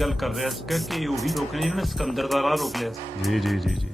ਗੱਲ ਕਰ ਰਿਹਾ ਸੀ ਕਿ ਉਹੀ ਲੋਕ ਨੇ ਜਿਹਨਾਂ ਨੇ ਸਿਕੰਦਰ ਦਾ ਰਾਹ ਰੋਕ ਲਿਆ ਸੀ। ਜੀ ਜੀ ਜੀ ਜੀ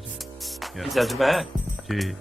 ਇਹ ਜਜ਼ਬਾ ਹੈ। ਜੀ।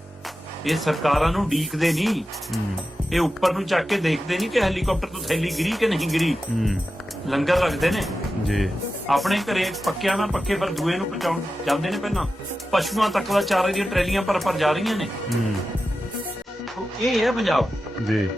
ਇਹ ਸਰਕਾਰਾਂ ਨੂੰ ਡੀਕਦੇ ਨਹੀਂ ਹੂੰ। ਇਹ ਉੱਪਰ ਨੂੰ ਚੱਕ ਕੇ ਦੇਖਦੇ ਨਹੀਂ ਕਿ ਹੈਲੀਕਾਪਟਰ ਤੋਂ ਥੈਲੀ ਗਿਰੀ ਕਿ ਨਹੀਂ ਗਿਰੀ। ਹੂੰ। ਲੰਗਰ ਰੱਖਦੇ ਨੇ। ਜੀ। ਆਪਣੇ ਘਰੇ ਪੱਕਿਆਂ ਨਾ ਪੱਕੇ ਪਰ ਦੂਏ ਨੂੰ ਪਹੁੰਚਾਉਣ ਜਾਂਦੇ ਨੇ ਪਹਿਲਾਂ। ਪਸ਼ੂਆਂ ਤੱਕ ਦਾ ਚਾਰੇ ਦੀਆਂ ਟਰੈਲੀਆਂ ਪਰ ਪਰ ਜਾ ਰਹੀਆਂ ਨੇ। ਇਹ ਹੈ ਪੰਜਾਬ। ਜੀ।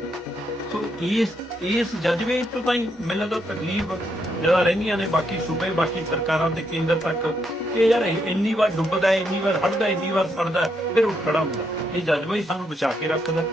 ਤੋ ਇਸ ਇਸ ਜਜ਼ਬੇ ਤੋਂ ਤਾਂ ਮੈਨੂੰ ਲੱਗਦਾ ਤਕਲੀਫ ਜ਼ਿਆਦਾ ਰਹਿੰਦੀਆਂ ਨੇ ਬਾਕੀ ਸੂਬੇ, ਬਾਕੀ ਸਰਕਾਰਾਂ ਦੇ ਕੇਂਦਰ ਤੱਕ ਇਹ ਯਾਰ ਇੰਨੀ ਵਾਰ ਡੁੱਬਦਾ ਇੰਨੀ ਵਾਰ ਹਟਦਾ ਇੰਨੀ ਵਾਰ ਫੜਦਾ ਫਿਰ ਉੱਠ ਖੜਾ ਹੁੰਦਾ। ਇਹ ਜਜ਼ਬਾ ਹੀ ਸਾਨੂੰ ਬਚਾ ਕੇ ਰੱਖਦਾ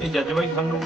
ਇਹ ਜਜ਼ਬਾ ਹੀ ਸਾਨੂੰ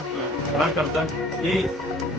ਖੜਾ ਕਰਦਾ ਇਹ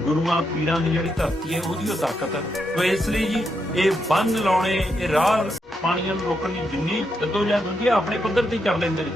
ਗੁਰੂਆਂ, ਪੀਰਾਂ ਦੀ ਜਿਹੜੀ ਧਰਤੀ ਹੈ, ਉਹਦੀ ਉਹ ਤਾਕਤ ਹੈ। ਤੋ ਇਸ ਲਈ ਜੀ ਇਹ ਬੰਨ ਲਾਉਣੇ, ਇਹ ਰਾਹ ਪਾਣੀਆਂ ਨੂੰ ਰੋਕਣ ਦੀ ਜਿੰਨੀ ਜਦੋਜਹਿਦ ਹੁੰਦੀ ਹੈ ਆਪਣੇ ਪੱਧਰ ਤੇ ਕਰ ਲੈਂਦੇ ਨੇ।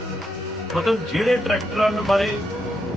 ਮਤਲਬ ਜਿਹੜੇ ਟਰੈਕਟਰਾਂ ਬਾਰੇ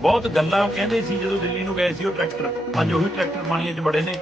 ਬਹੁਤ ਗੱਲਾਂ ਕਹਿੰਦੇ ਸੀ ਜਦੋਂ ਦਿੱਲੀ ਨੂੰ ਗਏ ਸੀ ਉਹ ਟਰੈਕਟਰ। ਅੱਜ ਉਹੀ ਟਰੈਕਟਰ ਪਾਣੀਆਂ 'ਚ ਬੜੇ ਨੇ।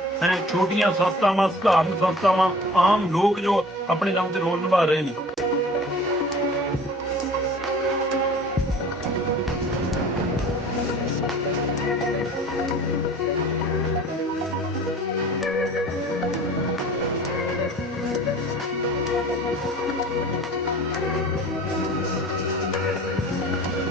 ਛੋਟੀਆਂ ਸੰਸਥਾਵਾਂ, ਸਧਾਰਨ ਸੰਸਥਾਵਾਂ, ਆਮ ਲੋਕ ਜੋ ਆਪਣੇ ਨਾਮ ਤੇ ਰੋਲ ਨਿਭਾ ਰਹੇ ਨੇ।